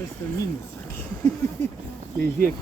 jest ten minus. Jej wieku.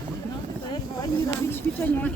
Fajnie robić ćwiczenia i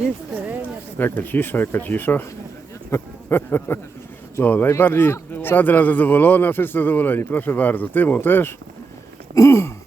Jest terenia. Jaka cisza, jaka cisza. No, najbardziej Sandra zadowolona, wszyscy zadowoleni. Proszę bardzo. Tymon też.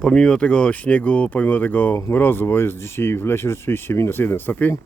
Pomimo tego śniegu, pomimo tego mrozu, bo jest dzisiaj w lesie rzeczywiście minus jeden stopień,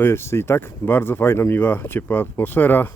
to jest i tak bardzo fajna, miła, ciepła atmosfera.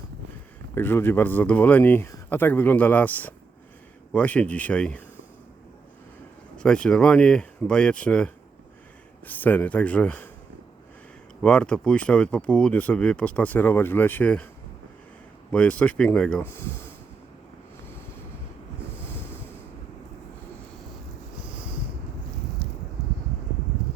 Także ludzie bardzo zadowoleni. A tak wygląda las właśnie dzisiaj. Słuchajcie, normalnie bajeczne sceny, także warto pójść nawet po południu sobie pospacerować w lesie, bo jest coś pięknego.